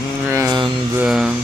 And uh,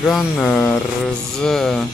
Gunners uh,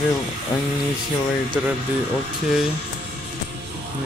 will Annihilator be okay?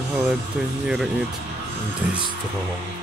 Glad to hear it. Destroy.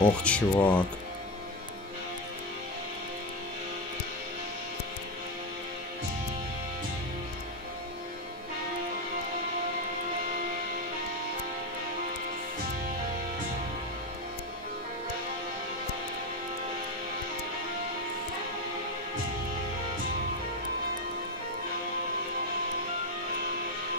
Ох, чувак.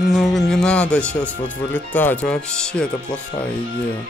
Ну, не надо сейчас вот вылетать. Вообще, это плохая идея.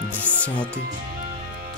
Десятый.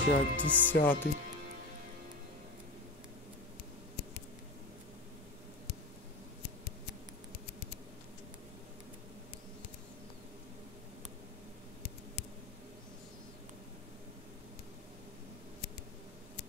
Пять десятый.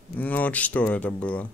Ну вот что это было?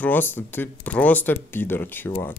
Просто, ты просто пидор, чувак.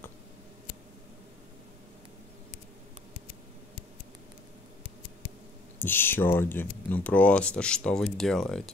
Еще один. Ну просто, что вы делаете?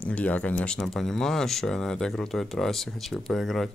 Я, конечно, понимаю, что я на этой крутой трассе хочу поиграть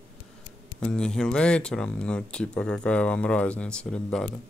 аннигилейтором, но типа какая вам разница, ребята?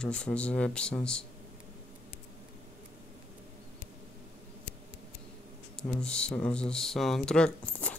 Sorry for the absence of, of the soundtrack.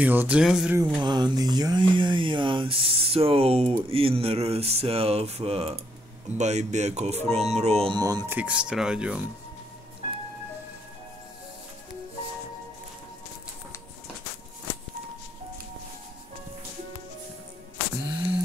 Killed everyone. Yeah, yeah, yeah. So, inner self uh, by Beko from Rome on fixed radio.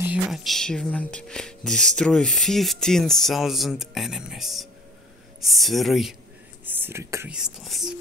New achievement. Destroy 15,000 enemies. Three. Three crystals.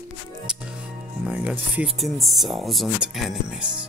My god, 15,000 enemies.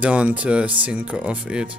Don't uh, think of it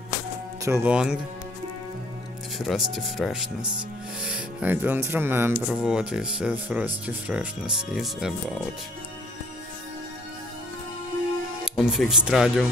too long. Frosty freshness. I don't remember what is uh, frosty freshness is about. On fixed radio.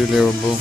unbelievable.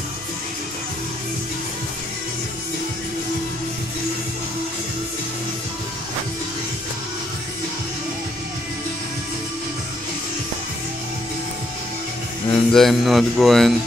And I'm not going.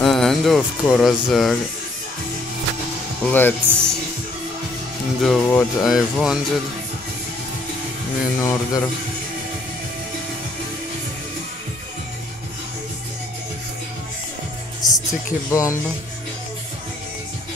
And of course, uh, let's do what I wanted in order sticky bomb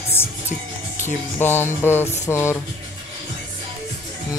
sticky bomb for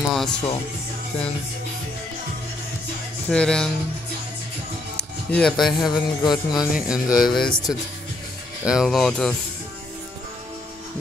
muscle then then yep I haven't got money and I wasted a lot of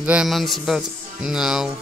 diamonds but now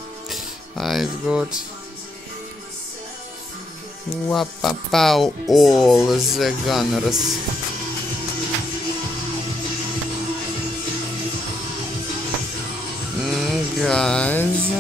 I've got Wapapow all the gunners. Guys.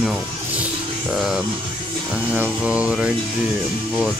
No. Um, I have already bought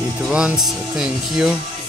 it once. Thank you.